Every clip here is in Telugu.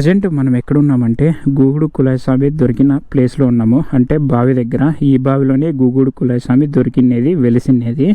ప్రజెంట్ మనం ఎక్కడున్నామంటే గూగుడు కులాయి స్వామి దొరికిన ప్లేస్లో ఉన్నాము. అంటే బావి దగ్గర. ఈ బావిలోనే గూగుడు కులాయి స్వామి దొరికినది వెలిసినది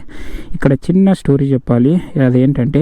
ఇక్కడ చిన్న స్టోరీ చెప్పాలి. అదేంటంటే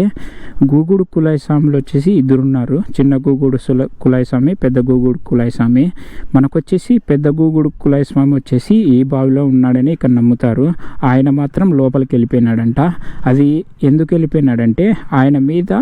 గూగుడు కులాయి స్వామిలో వచ్చేసి ఇద్దరు ఉన్నారు చిన్న గూగుడు సుల కులాయి స్వామి పెద్ద గూగుడు కులాయి స్వామి మనకొచ్చేసి పెద్ద గూగుడు కులాయి స్వామి వచ్చేసి ఈ బావిలో ఉన్నాడని ఇక్కడ నమ్ముతారు. ఆయన మాత్రం లోపలికి వెళ్ళిపోయినాడంట అది ఎందుకు వెళ్ళిపోయినాడంటే ఆయన మీద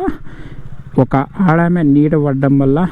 ఒక ఆడామె నీడ పడడం వల్ల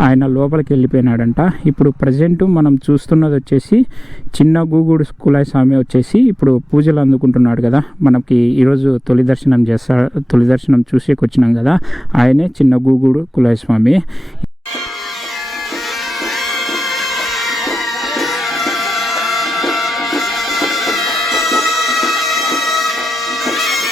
ఆయన లోపలికి వెళ్ళిపోయినాడంట. ఇప్పుడు ప్రజెంట్ మనం చూస్తున్నది వచ్చేసి చిన్న గూగుడు కులాయి స్వామి వచ్చేసి ఇప్పుడు పూజలు అందుకుంటున్నాడు కదా. మనకి ఈరోజు తొలి దర్శనం చేస్తా తొలి దర్శనం చూసేకి వచ్చినాం కదా. ఆయనే చిన్న Gugudu Kulayi Swami.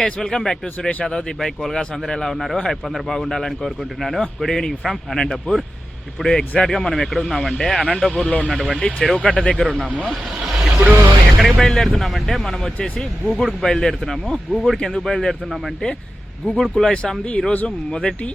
Guys welcome back to Suresh Yadav the bike కోల్గాస్ అందరూ ఎలా ఉన్నారు? హైప్ అందరూ బాగుండాలని కోరుకుంటున్నాను. గుడ్ ఈవినింగ్ ఫ్రమ్ అనంతపూర్ ఇప్పుడు ఎగ్జాక్ట్గా మనం ఎక్కడ ఉన్నామంటే అనంతపూర్లో ఉన్నటువంటి చెరువు కట్ట దగ్గర ఉన్నాము. ఇప్పుడు ఎక్కడికి బయలుదేరుతున్నామంటే మనం వచ్చేసి గూగుడికి బయలుదేరుతున్నాము. గూగుడికి ఎందుకు బయలుదేరుతున్నామంటే గూగుడు కులాయి సామ్ది ఈరోజు మొదటి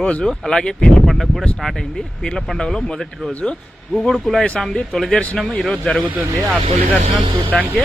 రోజు. అలాగే పీర్ల పండుగ కూడా స్టార్ట్ అయింది. పీర్ల పండుగలో మొదటి రోజు. గూగుడు కులాయి సామ్ది తొలి దర్శనం ఈరోజు జరుగుతుంది. ఆ తొలి దర్శనం చూడడానికి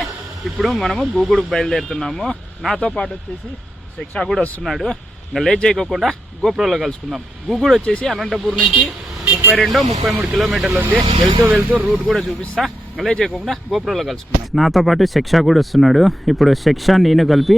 ఇప్పుడు మనము గూగుడుకు బయలుదేరుతున్నాము. నాతో పాటు వచ్చేసి శిక్ష కూడా వస్తున్నాడు. ఇంకా లేట్ చేయకోకుండా గోప్రోలో కలుసుకుందాం. గూగుడు వచ్చేసి అనంతపూర్ నుంచి ముప్పై రెండో ముప్పై మూడు కిలోమీటర్లు ఉంది. వెళ్తూ వెళ్తూ రూట్ కూడా చూపిస్తా. ఇంకా లేట్ చేయకుండా గోప్రోలో కలుసుకుందాం. నాతో పాటు శిక్ష కూడా వస్తున్నాడు. ఇప్పుడు శిక్ష నేను కలిపి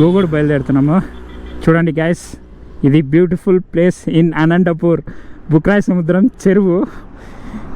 గూగుడు బయలుదేరుతున్నాము. చూడండి గ్యాస్ ఇది beautiful place in Anantapur. Bukkaraya Samudram చెరువు.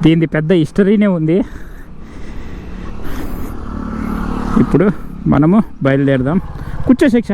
దీనిది పెద్ద హిస్టరీనే ఉంది. ఇప్పుడు మనము బయలుదేరదాం. కూర్చో శిక్ష.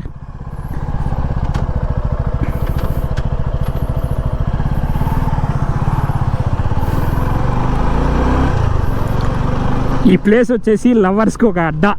ఈ ప్లేస్ వచ్చేసి లవర్స్కి ఒక అడ్డా.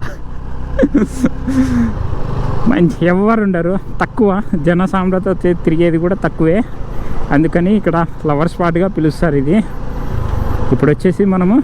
మంచి ఎవరు ఉండరు తక్కువ. జన సామ్రత తిరిగేది కూడా తక్కువే. అందుకని ఇక్కడ లవర్ స్పాట్గా పిలుస్తారు ఇది. ఇప్పుడు వచ్చేసి మనము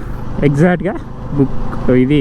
ఎగ్జాక్ట్గా బుక్ ఇది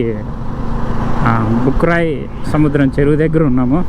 బుక్రాయ్ సముద్రం చెరువు దగ్గర ఉన్నాము.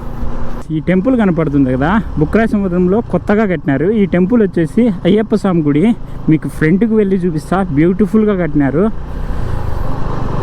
ఈ టెంపుల్ కనపడుతుంది కదా? బుక్రాయ్ సముద్రంలో కొత్తగా కట్టినారు. ఈ టెంపుల్ వచ్చేసి అయ్యప్ప స్వామి గుడి. మీకు ఫ్రంట్కి వెళ్ళి చూపిస్తా. బ్యూటిఫుల్గా కట్టినారు.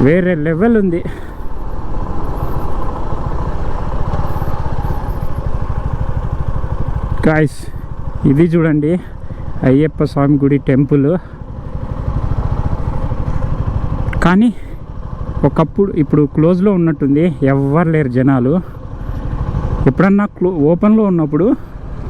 వేరే లెవెల్ ఉంది. గాయస్ ఇది చూడండి. అయ్యప్ప స్వామి గుడి టెంపుల్. కానీ ఒకప్పుడు ఇప్పుడు క్లోజ్లో ఉన్నట్టుంది. ఎవ్వరు లేరు జనాలు. ఎప్పుడన్నా క్లో ఓపెన్లో ఉన్నప్పుడు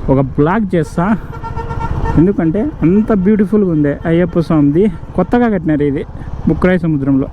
ఒక బ్లాక్ చేస్తా. ఎందుకంటే అంత బ్యూటిఫుల్గా ఉంది అయ్యప్ప స్వామిది. కొత్తగా కట్టినారు ఇది బుక్రాయి సముద్రంలో.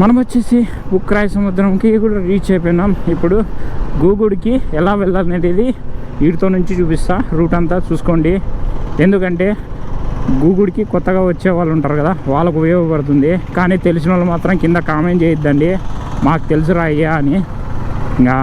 మనం వచ్చేసి బుక్రాయి సముద్రంకి కూడా రీచ్ అయిపోయినాం. ఇప్పుడు గూగుడికి ఎలా వెళ్ళాలనేది వీటితో నుంచి చూపిస్తా. రూట్ అంతా చూసుకోండి. ఎందుకంటే గూగుడికి కొత్తగా వచ్చే వాళ్ళు ఉంటారు కదా వాళ్ళకు ఉపయోగపడుతుంది. కానీ తెలిసిన వాళ్ళు మాత్రం కింద కామెంట్ చేయొద్దండి. మాకు తెలుసురా అయ్యా అని. ఇంకా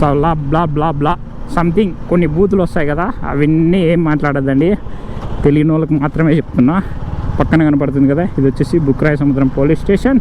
సలా బ్లా బ్లా బ్లా సంథింగ్ కొన్ని బూతులు వస్తాయి కదా అవన్నీ ఏం మాట్లాడద్దండి. తెలియని వాళ్ళకి మాత్రమే చెప్తున్నా. పక్కన కనపడుతుంది కదా ఇది వచ్చేసి బుక్రాయ సముద్రం పోలీస్ స్టేషన్.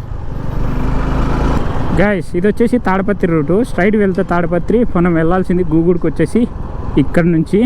గాయస్ ఇది వచ్చేసి తాడపత్రి రూటు. స్ట్రైట్ వెళ్తే తాడపత్రి మనం వెళ్ళాల్సింది గూగుడికి వచ్చేసి ఇక్కడ నుంచి.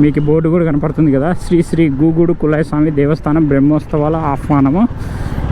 మీకు బోర్డు కూడా కనపడుతుంది కదా? శ్రీ శ్రీ గూగుడు కులాయ స్వామి దేవస్థానం బ్రహ్మోత్సవాల ఆహ్వానము.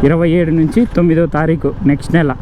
ఇరవై ఏడు నుంచి తొమ్మిదో తారీఖు నెక్స్ట్ నెల.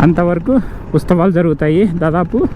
అంతవరకు ఉత్సవాలు జరుగుతాయి. దాదాపు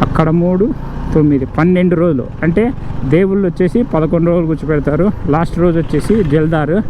అక్కడ మూడు తొమ్మిది పన్నెండు రోజులు. అంటే దేవుళ్ళు వచ్చేసి పదకొండు రోజులు కూర్చోపెడతారు. లాస్ట్ రోజు వచ్చేసి జల్దారు.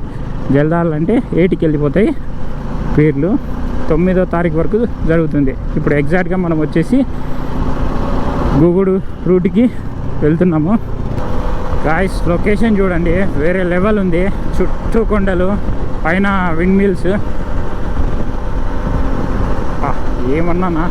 జల్దార్లు అంటే ఏటికి వెళ్ళిపోతాయి? పేర్లు. తొమ్మిదో తారీఖు వరకు జరుగుతుంది. ఇప్పుడు ఎగ్జాక్ట్గా మనం వచ్చేసి గూగుడు రూట్కి వెళ్తున్నాము. గాయస్ లొకేషన్ చూడండి. వేరే లెవెల్ ఉంది. చుట్టూ కొండలు పైన విండ్ మిల్స్ ఏమన్నానా?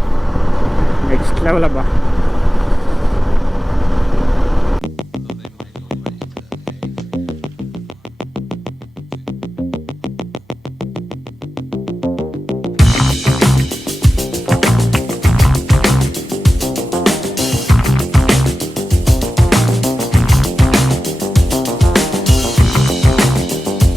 నెక్స్ట్ లెవెల్ అబ్బా.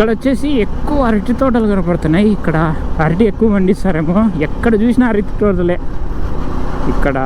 ఇక్కడ వచ్చేసి ఎక్కువ అరటి తోటలు కనపడుతున్నాయి. ఇక్కడ అరటి ఎక్కువ పండిస్తారేమో. ఎక్కడ చూసినా అరటి తోటలే. ఇక్కడ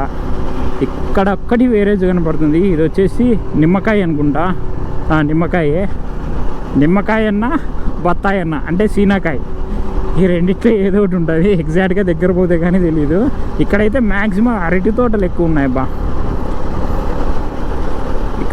ఇక్కడ ఒక్కటి వేరేజ్ కనపడుతుంది. ఇది వచ్చేసి నిమ్మకాయ అనుకుంటా. నిమ్మకాయే. నిమ్మకాయ అన్న బత్తాయి అన్న అంటే సీనాకాయ. ఈ రెండిట్లో ఏదో ఒకటి ఉంటుంది. ఎగ్జాక్ట్గా దగ్గర పోతే కానీ తెలియదు ఇక్కడైతే మ్యాక్సిమం అరటి తోటలు ఎక్కువ ఉన్నాయి బా.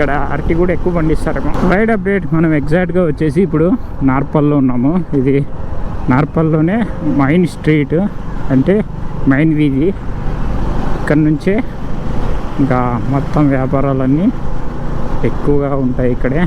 ఇక్కడ అరటి కూడా ఎక్కువ పండిస్తారు. వైడ్ అప్డేట్ మనం ఎగ్జాక్ట్గా వచ్చేసి ఇప్పుడు నార్పల్లో ఉన్నాము. ఇది నార్పల్లోనే మైన్ స్ట్రీట్ అంటే మైన్ వీధి. ఇక్కడ నుంచే ఇంకా మొత్తం వ్యాపారాలన్నీ ఎక్కువగా ఉంటాయి ఇక్కడే.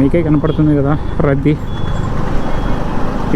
మీకే కనపడుతుంది కదా రద్దీ.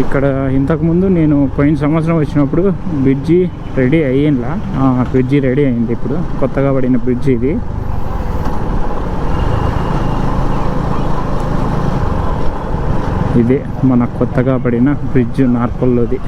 ఇక్కడ ఇంతకుముందు నేను పోయిన సంవత్సరం వచ్చినప్పుడు బ్రిడ్జి రెడీ అయ్యిందా? బ్రిడ్జి రెడీ అయింది ఇప్పుడు. కొత్తగా పడిన బ్రిడ్జి ఇది. ఇదే మన కొత్తగా పడిన బ్రిడ్జ్ నార్పల్లోది.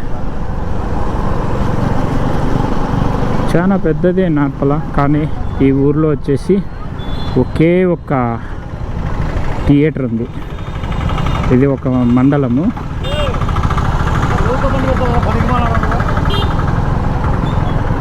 చాలా పెద్దదే నార్పల కానీ ఈ ఊర్లో వచ్చేసి ఒకే ఒక్క థియేటర్ ఉంది ఇది ఒక మండలము.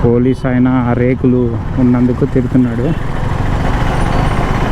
పోలీస్ ఆయన రేకులు ఉన్నందుకు తిరుగుతున్నాడు.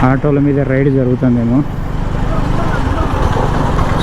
ఆటోల మీద రైడ్ జరుగుతుందేమో.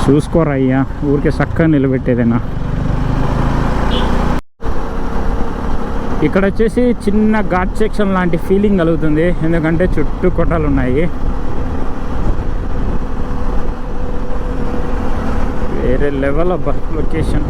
చూసుకోరా అయ్యా ఊరికే చక్కగా నిలబెట్టేదేనా? ఇక్కడ వచ్చేసి చిన్న ఘాట్ సెక్షన్ లాంటి ఫీలింగ్ కలుగుతుంది. ఎందుకంటే చుట్టూ కొండలు ఉన్నాయి. వేరే లెవెల్ అబ్బా లొకేషన్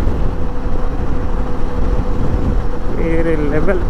వేరే లెవెల్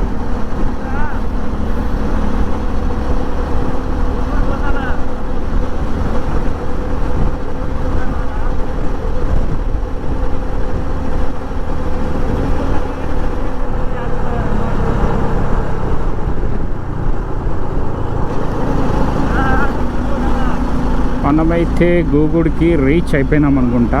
మనమైతే గూగుడికి రీచ్ అయిపోయినాం అనుకుంటా.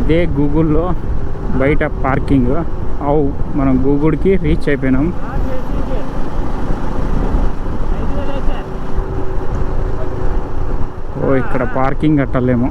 ఇదే గూగుల్లో బయట పార్కింగ్. అవు మనం గూగుడికి రీచ్ అయిపోయినాం. ఓ ఇక్కడ పార్కింగ్ కట్టలేము.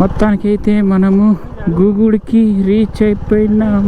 మొత్తానికైతే మనము గూగుడికి రీచ్ అయిపోయినాం.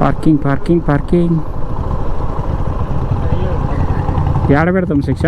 Parking parking parking. ఏడ పెడతాం శిక్ష?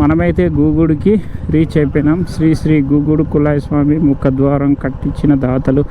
మనమైతే గూగుడికి రీచ్ అయిపోయినాం. శ్రీ శ్రీ గూగుడు కులాయ స్వామి ముఖద్వారం కట్టించిన దాతలు.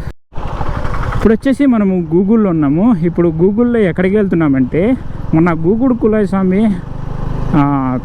ఇప్పుడు వచ్చేసి మనము గూగుల్లో ఉన్నాము. ఇప్పుడు గూగుల్లో ఎక్కడికి వెళ్తున్నామంటే మొన్న గూగుడు కులాయ స్వామి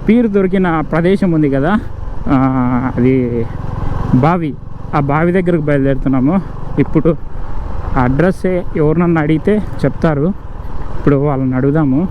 పీరు దొరికిన ప్రదేశం ఉంది కదా. అది బావి. ఆ బావి దగ్గరకు బయలుదేరుతున్నాము. ఇప్పుడు అడ్రస్ ఎవరినన్నా అడిగితే చెప్తారు. ఇప్పుడు వాళ్ళని అడుగుదాము.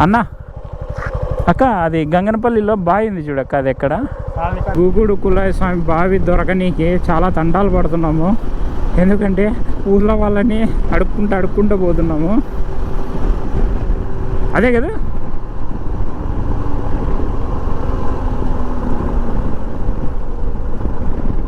అన్నా అక్క అది గంగనపల్లిలో బావి ఉంది చూడక్క అది ఎక్కడ? గూగుడు కులాయ స్వామి బావి దొరకనీకి చాలా తండాలు పడుతున్నాము. ఎందుకంటే ఊర్లో వాళ్ళని అడుక్కుంటూ అడుక్కుంటూ పోతున్నాము. అదే కదా?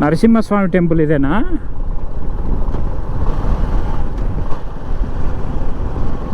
నరసింహస్వామి టెంపుల్ ఇదేనా?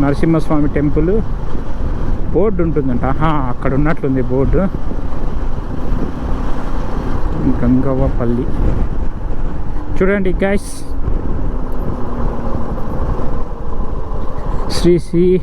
నరసింహస్వామి టెంపుల్. బోర్డు ఉంటుందంట. ఆహా, అక్కడ ఉన్నట్లుంది బోర్డు. గంగవ్వపల్లి. చూడండి గైస్ శ్రీ శ్రీ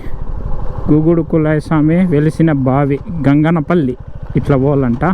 గుగుడు కులాయ స్వామి వెలిసిన బావి గంగనపల్లి. ఇట్లా పోవాలంట.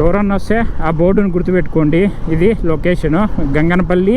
ఎవరన్నా వస్తే ఆ బోర్డును గుర్తుపెట్టుకోండి. ఇది లొకేషను. గంగనపల్లి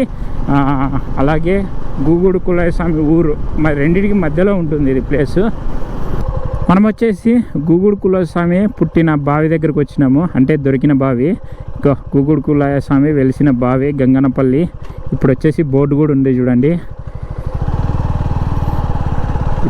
అలాగే గూగుడు కులాయ స్వామి ఊరు. మరి రెండింటికి మధ్యలో ఉంటుంది ఇది ప్లేసు. మనం వచ్చేసి గూగుడు కులాయ స్వామి పుట్టిన బావి దగ్గరకు వచ్చినాము. అంటే దొరికిన బావి. ఇంకా గూగుడు కులాయ స్వామి వెలిసిన బావి గంగనపల్లి. ఇప్పుడు వచ్చేసి బోర్డు కూడా ఉంది చూడండి.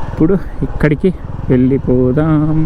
ఇప్పుడు ఇక్కడికి వెళ్ళిపోదాం.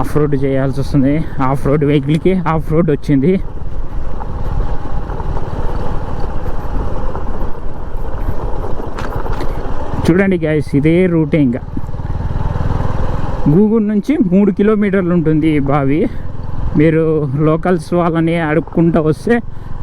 ఆఫ్ రోడ్ చేయాల్సి వస్తుంది. ఆఫ్ రోడ్ వెహికల్కి ఆఫ్ రోడ్ వచ్చింది. చూడండి గ్యాస్ ఇదే రూటే ఇంకా గూగుల్ నుంచి మూడు కిలోమీటర్లు ఉంటుంది బావి. మీరు లోకల్స్ వాళ్ళని అడుక్కుంటూ వస్తే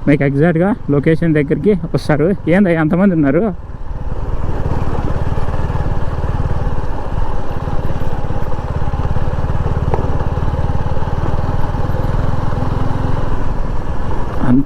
మీకు ఎగ్జాక్ట్గా లొకేషన్ దగ్గరికి వస్తారు. ఏందా ఎంతమంది ఉన్నారు?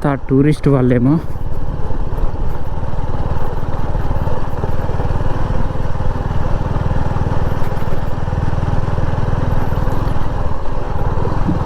అంతా టూరిస్ట్ వాళ్ళేమో.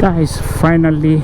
గాయస్ ఫైనల్లీ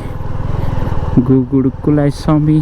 గూగుడు కులాయ్ స్వామి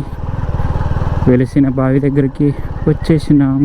వెలిసిన బావి దగ్గరికి వచ్చేసినాం.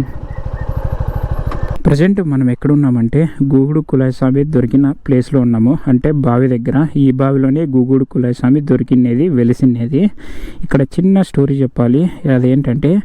ప్రజెంట్ మనం ఎక్కడున్నామంటే గూగుడు కులాయి స్వామి దొరికిన ప్లేస్లో ఉన్నాము. అంటే బావి దగ్గర. ఈ బావిలోనే గూగుడు కులాయి స్వామి దొరికినది వెలిసినది ఇక్కడ చిన్న స్టోరీ చెప్పాలి. అదేంటంటే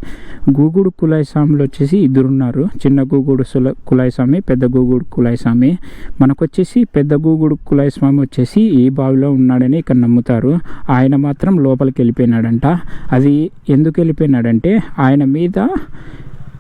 గూగుడు కులాయి స్వామిలో వచ్చేసి ఇద్దరు ఉన్నారు చిన్న గూగుడు సుల కులాయ్ స్వామి పెద్ద గూగుడు కులాయి స్వామి మనకొచ్చేసి పెద్ద గూగుడు కులాయి స్వామి వచ్చేసి ఈ బావిలో ఉన్నాడని ఇక్కడ నమ్ముతారు. ఆయన మాత్రం లోపలికి వెళ్ళిపోయినాడంట. అది ఎందుకు వెళ్ళిపోయినాడంటే ఆయన మీద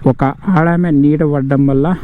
ఒక ఆడామె నీడ పడడం వల్ల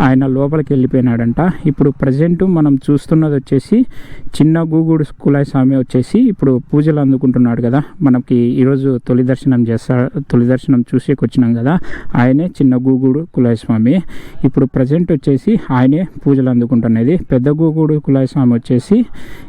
ఆయన లోపలికి వెళ్ళిపోయినాడంట. ఇప్పుడు ప్రజెంట్ మనం చూస్తున్నది వచ్చేసి చిన్న గూగుడు కులాయి స్వామి వచ్చేసి ఇప్పుడు పూజలు అందుకుంటున్నాడు కదా. మనకి ఈరోజు తొలి దర్శనం చేస్తా తొలి దర్శనం చూసేకి వచ్చినాం కదా. ఆయనే చిన్న గూగుడు కులాయి స్వామి. ఇప్పుడు ప్రజెంట్ వచ్చేసి ఆయనే పూజలు అందుకుంటున్నది. పెద్ద గూగుడు కులాయి స్వామి వచ్చేసి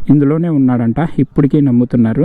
ఇందులోనే ఉన్నాడంట. ఇప్పటికీ నమ్ముతున్నారు.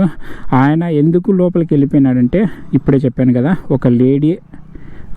ఆయన ఎందుకు లోపలికి వెళ్ళిపోయినాడంటే ఇప్పుడే చెప్పాను కదా. ఒక లేడీ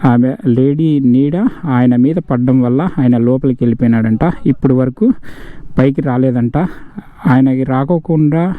ఆమె లేడీ నీడ ఆయన మీద పడడం వల్ల ఆయన లోపలికి వెళ్ళిపోయినాడంట. ఇప్పుడు వరకు పైకి రాలేదంట. ఆయనకి రాకోకుండా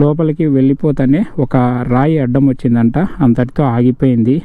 లోపలికి వెళ్ళిపోతానే ఒక రాయి అడ్డం వచ్చిందంట. అంతటితో ఆగిపోయింది.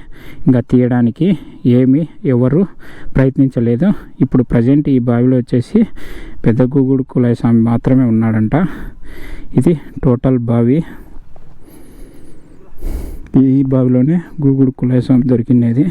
ఇంకా తీయడానికి ఏమీ ఎవరు ప్రయత్నించలేదు. ఇప్పుడు ప్రజెంట్ ఈ బావిలో వచ్చేసి పెద్ద గూగుడు కులాయి స్వామి మాత్రమే ఉన్నాడంట. ఇది టోటల్ బావి. ఈ బావిలోనే గూగుడు కులాయి స్వామి దొరికినది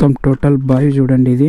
మొత్తం టోటల్ బావి చూడండి ఇది.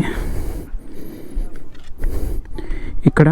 ఇక్కడ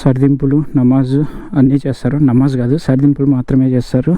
సర్దింపులు నమాజ్ అన్నీ చేస్తారు. నమాజ్ కాదు సర్దింపులు మాత్రమే చేస్తారు.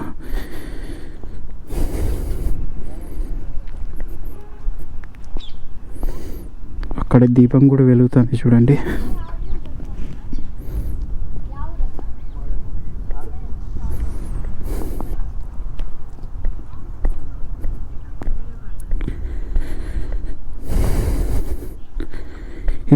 అక్కడ దీపం కూడా వెలుగుతుంది చూడండి.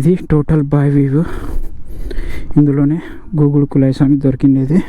ఇది టోటల్ బాయ్ వ్యూ ఇందులోనే గూగుల్ కులాయి స్వామి దొరికింది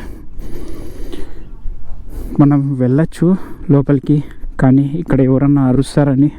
మనం వెళ్ళచ్చు లోపలికి కానీ ఇక్కడ ఎవరన్నా అరుస్తారని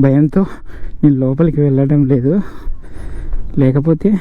భయంతో నేను లోపలికి వెళ్ళడం లేదు. లేకపోతే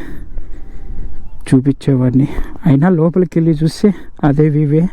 చూపించేవాడిని. అయినా లోపలికి వెళ్ళి చూస్తే అదే వివే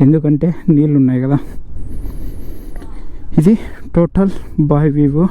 ఎందుకంటే నీళ్ళు ఉన్నాయి కదా. ఇది టోటల్ బాయ్ వ్యూ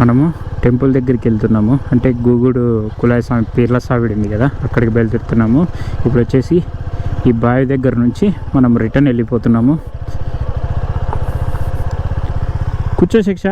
మనము టెంపుల్ దగ్గరికి వెళ్తున్నాము. అంటే గూగుడు కులాయ స్వామి పీర్ల సావిడి ఉంది కదా అక్కడికి బయలుదేరుతున్నాము. ఇప్పుడు వచ్చేసి ఈ బావి దగ్గర నుంచి మనం రిటర్న్ వెళ్ళిపోతున్నాము. కూర్చో శిక్ష.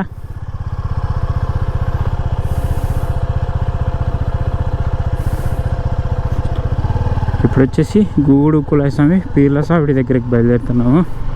ఇప్పుడు వచ్చేసి గూగుడు కులాయ స్వామి పీర్ల సావిడి దగ్గరికి బయలుదేరుతున్నాము.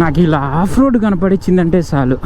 నాకు ఇలా ఆఫ్ రోడ్ కనపడిచ్చిందంటే చాలు.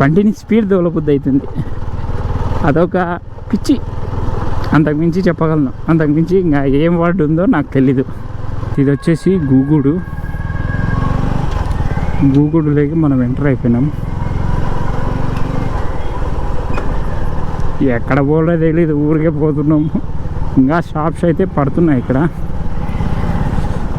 బండిని స్పీడ్ దొలబుద్ది అవుతుంది అదొక పిచ్చి. అంతకుమించి చెప్పగలను. అంతకుమించి ఇంకా ఏం వర్డ్ ఉందో నాకు తెలీదు. ఇది వచ్చేసి గూగుడు. గూగుడులోకి మనం ఎంటర్ అయిపోయినాం. ఎక్కడ పోలే తెలియదు ఊరికే పోతున్నాము. ఇంకా షాప్స్ అయితే పడుతున్నాయి ఇక్కడ.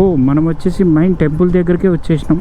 ఓ మనం వచ్చేసి మైన్ టెంపుల్ దగ్గరికే వచ్చేసినాం.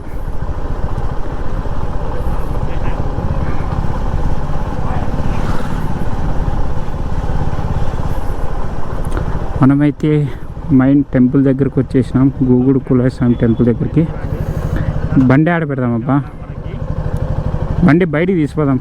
మనమైతే మైన్ టెంపుల్ దగ్గరికి వచ్చేసినాం. గూగుడు కులాయి స్వామి టెంపుల్ దగ్గరికి. బండి ఆడ పెడదామబ్బా బండి బయటికి తీసిపోదాం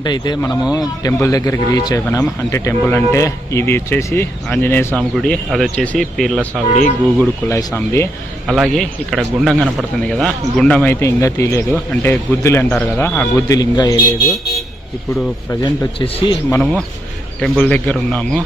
ప్రజెంట్ అయితే మనము టెంపుల్ దగ్గరికి రీచ్ అయిపోయినాం. అంటే టెంపుల్ అంటే ఇది వచ్చేసి ఆంజనేయ స్వామి గుడి అది వచ్చేసి పీర్ల సావిడి గూగుడు కులాయి స్వామిది. అలాగే ఇక్కడ గుండం కనపడుతుంది కదా గుండం అయితే ఇంకా తీయలేదు. అంటే గుద్దులు అంటారు కదా ఆ గుద్దులు ఇంకా వేయలేదు. ఇప్పుడు ప్రజెంట్ వచ్చేసి మనము టెంపుల్ దగ్గర ఉన్నాము.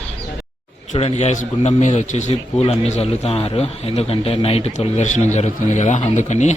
చూడండి గ్యాస్ గుండం మీద వచ్చేసి పూలు అన్ని చల్లుతున్నారు. ఎందుకంటే నైట్ తొలి దర్శనం జరుగుతుంది కదా అందుకని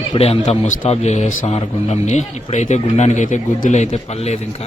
ఇప్పుడే అంతా ముస్తాబ్ చేసేస్తున్నారు గుండంని. ఇప్పుడైతే గుండానికి అయితే గుద్దులు అయితే పర్లేదు ఇంకా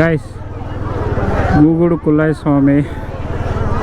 గాయస్ గూగుడు కుల్లాయ స్వామి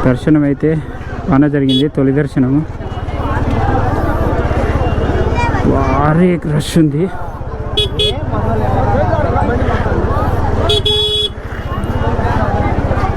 దర్శనం అయితే బాగా జరిగింది తొలి దర్శనము భారీ రష్ ఉంది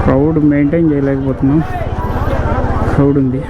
క్రౌడ్ మెయింటైన్ చేయలేకపోతున్నాం క్రౌడ్ ఉంది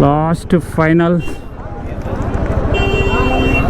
లాస్ట్ ఫైనల్.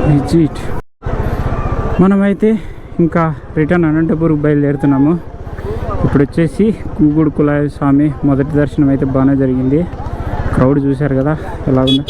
విజిట్. మనమైతే ఇంకా రిటర్న్ అనంతపురం బయలుదేరుతున్నాము. ఇప్పుడు వచ్చేసి కూగుడు కులాయ స్వామి మొదటి దర్శనం అయితే బాగానే జరిగింది. క్రౌడ్ చూశారు కదా ఎలా ఉందో?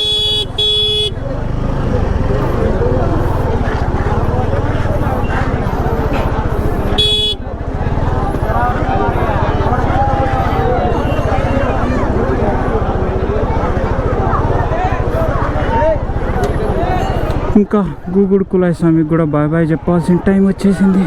ఇంకా గూగుడు కులాయ స్వామికి కూడా బాయ్ బాయ్ చెప్పాల్సిన టైం వచ్చేసింది.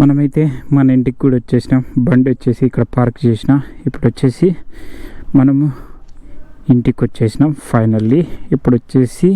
మనమైతే మన ఇంటికి కూడా వచ్చేసినాం. బండి వచ్చేసి ఇక్కడ పార్క్ చేసిన. ఇప్పుడు వచ్చేసి మనము ఇంటికి వచ్చేసినాం ఫైనల్లీ. ఇప్పుడు వచ్చేసి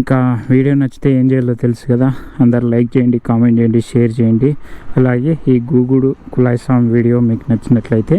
ఇంకా వీడియో నచ్చితే ఏం చేయాలో తెలుసు కదా. అందరు లైక్ చేయండి కామెంట్ చేయండి షేర్ చేయండి. అలాగే ఈ గూగుడు కులాయి స్వామి వీడియో మీకు నచ్చినట్లయితే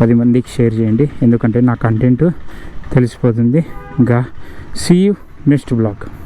పది మందికి షేర్ చేయండి. ఎందుకంటే నా కంటెంట్ తెలిసిపోతుంది. ఇంకా సీ next vlog